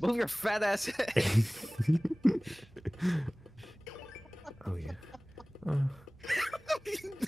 Move your fat ass head. oh yeah. Uh,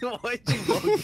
Why'd you me?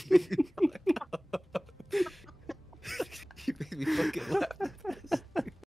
you made me fucking laugh.